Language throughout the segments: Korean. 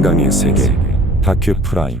건강의 세계 다큐 프라임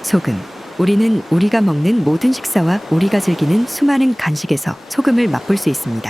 소금. 우리는 우리가 먹는 모든 식사와 우리가 즐기는 수많은 간식에서 소금을 맛볼 수 있습니다.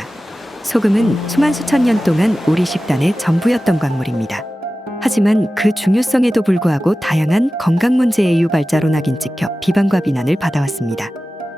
소금은 수만 수천 년 동안 우리 식단의 전부였던 광물입니다. 하지만 그 중요성에도 불구하고 다양한 건강 문제의 유발자로 낙인 찍혀 비방과 비난을 받아왔습니다.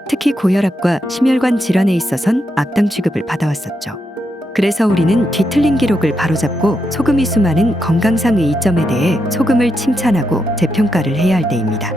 특히 고혈압과 심혈관 질환에 있어선 악당 취급을 받아왔었죠. 그래서 우리는 뒤틀린 기록을 바로잡고 소금이 수많은 건강상 의 이점에 대해 소금을 칭찬하고 재평가를 해야 할 때입니다.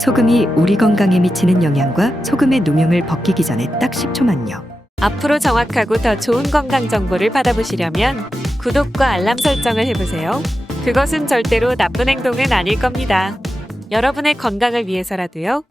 소금이 우리 건강에 미치는 영향과 소금의 누명을 벗기기 전에 딱 10초만요. 앞으로 정확하고 더 좋은 건강 정보를 받아보시려면 구독과 알람 설정을 해보세요. 그것은 절대로 나쁜 행동은 아닐 겁니다. 여러분의 건강을 위해서라도요.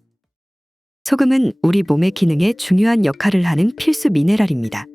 소금은 우리 몸의 기능에 중요한 역할을 하는 필수 미네랄입니다.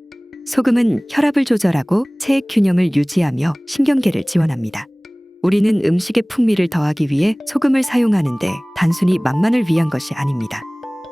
소금은 혈압을 조절하고 체액 균형을 유지하며 신경계를 지원합니다. 우리는 음식의 풍미를 더하기 위해 소금을 사용하는데 단순히 맛만을 위한 것이 아닙니다.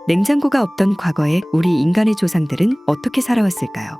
냉장고가 없던 과거에 우리 인간의 조상들은 어떻게 살아왔을까요?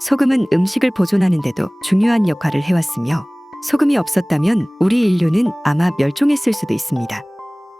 소금은 음식을 보존하는데도 중요한 역할을 해왔으며 소금이 없었다면 우리 인류는 아마 멸종했을 수도 있습니다.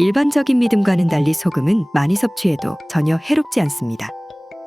일반적인 믿음과는 달리 소금은 많이 섭취해도 전혀 해롭지 않습니다.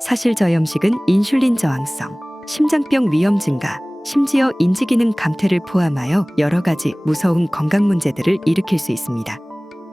사실 저염식은 인슐린 저항성, 심장병 위험 증가, 심지어 인지기능 감퇴를 포함하여 여러 가지 무서운 건강 문제들을 일으킬 수 있습니다.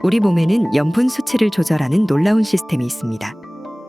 우리 몸에는 염분 수치를 조절하는 놀라운 시스템이 있습니다.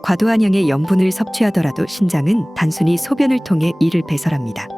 과도한 양의 염분을 섭취하더라도 신장은 단순히 소변을 통해 이를 배설합니다.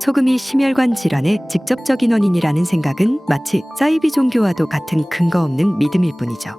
소금이 심혈관 질환의 직접적인 원인이라는 생각은 마치 사이비 종교와도 같은 근거 없는 믿음일 뿐이죠.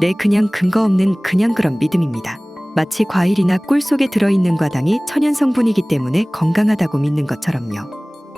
네, 그냥 근거 없는 그냥 그런 믿음입니다. 마치 과일이나 꿀 속에 들어있는 과당이 천연 성분이기 때문에 건강하다고 믿는 것처럼요.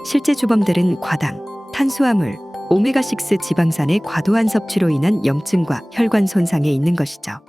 실제 주범들은 과당, 탄수화물, 오메가6 지방산의 과도한 섭취로 인한 염증과 혈관 손상에 있는 것이죠.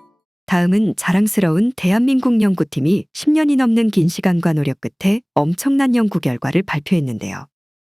다음은 자랑스러운 대한민국 연구팀이 10년이 넘는 긴 시간과 노력 끝에 엄청난 연구 결과를 발표했는데요.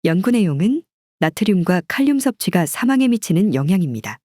연구 내용은 나트륨과 칼륨 섭취가 사망에 미치는 영향입니다.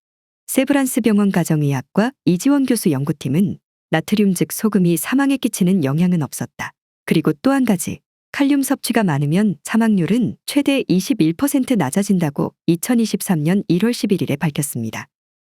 세브란스 병원 가정의학과 이지원 교수 연구팀은 나트륨 즉 소금이 사망에 끼치는 영향은 없었다. 그리고 또 한 가지, 칼륨 섭취가 많으면 사망률은 최대 21% 낮아진다고 2023년 1월 11일에 밝혔습니다.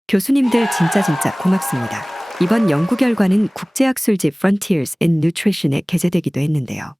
교수님들 진짜 진짜 고맙습니다. 이번 연구 결과는 국제학술지 Frontiers in Nutrition에 게재되기도 했는데요.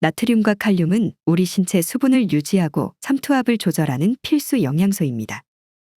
나트륨과 칼륨은 우리 신체 수분을 유지하고 삼투압을 조절하는 필수 영양소입니다.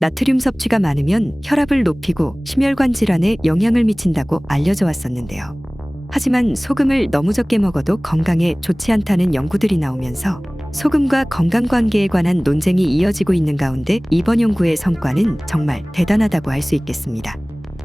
나트륨 섭취가 많으면 혈압을 높이고 심혈관 질환에 영향을 미친다고 알려져 왔었는데요. 하지만 소금을 너무 적게 먹어도 건강에 좋지 않다는 연구들이 나오면서 소금과 건강 관계에 관한 논쟁이 이어지고 있는 가운데 이번 연구의 성과는 정말 대단하다고 할 수 있겠습니다.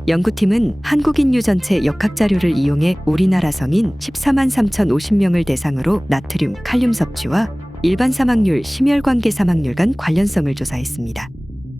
연구팀은 한국인 유전체 역학 자료를 이용해 우리나라 성인 14만 3,050명을 대상으로 나트륨, 칼륨 섭취와 일반 사망률, 심혈관계 사망률 간 관련성을 조사했습니다.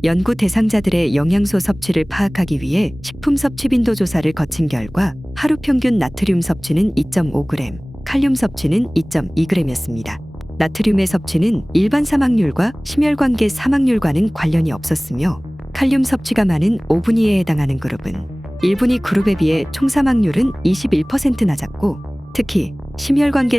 연구 대상자들의 영양소 섭취를 파악하기 위해 식품 섭취 빈도 조사를 거친 결과 하루 평균 나트륨 섭취는 2.5g, 칼륨 섭취는 2.2g이었습니다. 나트륨의 섭취는 일반 사망률과 심혈관계 사망률과는 관련이 없었으며 칼륨 섭취가 많은 5분 이에 해당하는 그룹은 1분위 그룹에 비해 총 사망률은 21% 낮았고 특히 심혈관계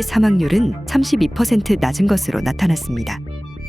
사망률은 32% 낮은 것으로 나타났습니다.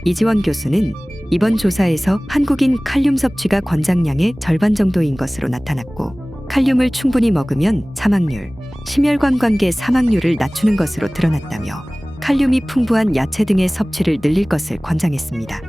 이지원 교수는 이번 조사에서 한국인 칼륨 섭취가 권장량의 절반 정도인 것으로 나타났고 칼륨을 충분히 먹으면 사망률, 심혈관 관계 사망률을 낮추는 것으로 드러났다며 칼륨이 풍부한 야채 등의 섭취를 늘릴 것을 권장했습니다.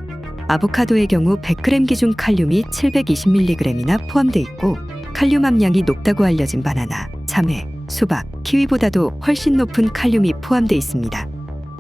아보카도의 경우 100g 기준 칼륨이 720mg이나 포함돼 있고 칼륨 함량이 높다고 알려진 바나나, 참외, 수박, 키위보다도 훨씬 높은 칼륨이 포함돼 있습니다.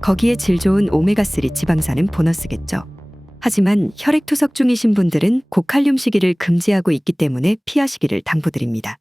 거기에 질 좋은 오메가3 지방산은 보너스겠죠. 하지만 혈액 투석 중이신 분들은 고칼륨 식이를 금지하고 있기 때문에 피하시기를 당부드립니다.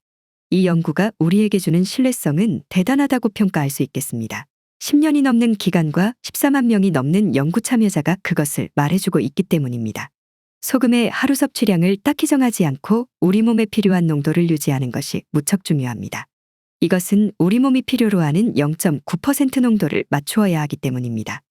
이 연구가 우리에게 주는 신뢰성은 대단하다고 평가할 수 있겠습니다. 10년이 넘는 기간과 14만 명이 넘는 연구 참여자가 그것을 말해주고 있기 때문입니다. 소금의 하루 섭취량을 딱히 정하지 않고 우리 몸에 필요한 농도를 유지하는 것이 무척 중요합니다. 이것은 우리 몸이 필요로 하는 0.9% 농도를 맞추어야 하기 때문입니다.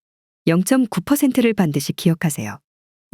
0.9%를 반드시 기억하세요.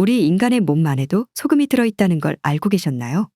우리 인간의 몸 안에도 소금이 들어있다는 걸 알고 계셨나요?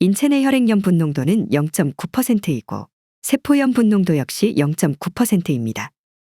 인체 내 혈액 염 분 농도는 0.9%이고 세포 염 분 농도 역시 0.9%입니다.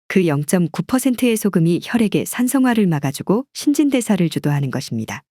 그 0.9%의 소금이 혈액의 산성화를 막아주고 신진대사를 주도하는 것입니다.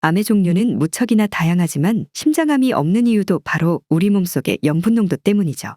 암의 종류는 무척이나 다양하지만 심장암이 없는 이유도 바로 우리 몸속의 염분 농도 때문이죠.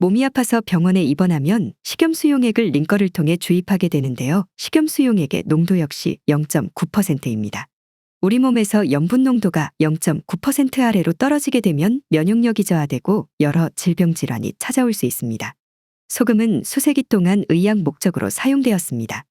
몸이 아파서 병원에 입원하면 식염수용액을 링거를 통해 주입하게 되는데요. 식염수용액의 농도 역시 0.9%입니다. 우리 몸에서 염분 농도가 0.9% 아래로 떨어지게 되면 면역력이 저하되고 여러 질병 질환이 찾아올 수 있습니다. 소금은 수세기 동안 의약 목적으로 사용되었습니다.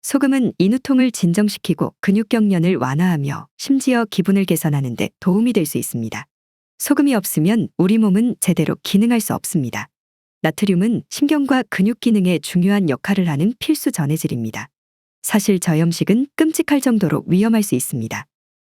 소금은 인후통을 진정시키고 근육경련을 완화하며 심지어 기분을 개선하는 데 도움이 될 수 있습니다. 소금이 없으면 우리 몸은 제대로 기능할 수 없습니다. 나트륨은 신경과 근육 기능에 중요한 역할을 하는 필수 전해질입니다. 사실 저염식은 끔찍할 정도로 위험할 수 있습니다.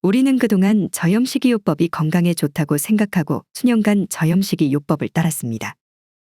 우리는 그동안 저염식이요법이 건강에 좋다고 생각하고 수년간 저염식이요법을 따랐습니다.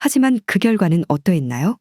하지만 그 결과는 어떠했나요?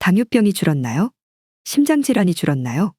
당뇨병이 줄었나요? 심장질환이 줄었나요?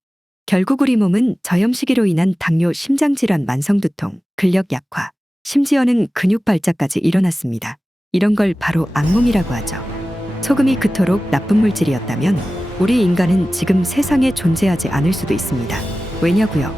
결국 우리 몸은 저염식이로 인한 당뇨, 심장질환, 만성두통, 근력 약화, 심지어는 근육 발작까지 일어났습니다. 이런 걸 바로 악몽이라고 하죠. 소금이 그토록 나쁜 물질이었다면 우리 인간은 지금 세상에 존재하지 않을 수도 있습니다. 왜냐고요?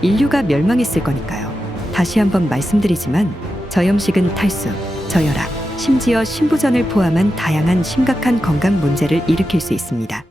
인류가 멸망했을 거니까요. 다시 한번 말씀드리지만 저염식은 탈수, 저혈압, 심지어 신부전을 포함한 다양한 심각한 건강 문제를 일으킬 수 있습니다.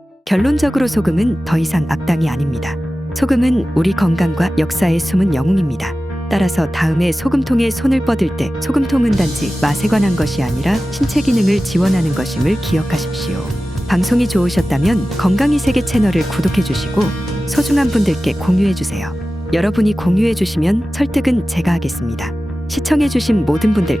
결론적으로 소금은 더 이상 악당이 아닙니다. 소금은 우리 건강과 역사의 숨은 영웅입니다. 따라서 다음에 소금통에 손을 뻗을 때 소금통은 단지 맛에 관한 것이 아니라 신체 기능을 지원하는 것임을 기억하십시오. 방송이 좋으셨다면 건강이 세계 채널을 구독해 주시고 소중한 분들께 공유해 주세요. 여러분이 공유해 주시면 설득은 제가 하겠습니다. 시청해 주신 모든 분들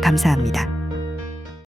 감사합니다.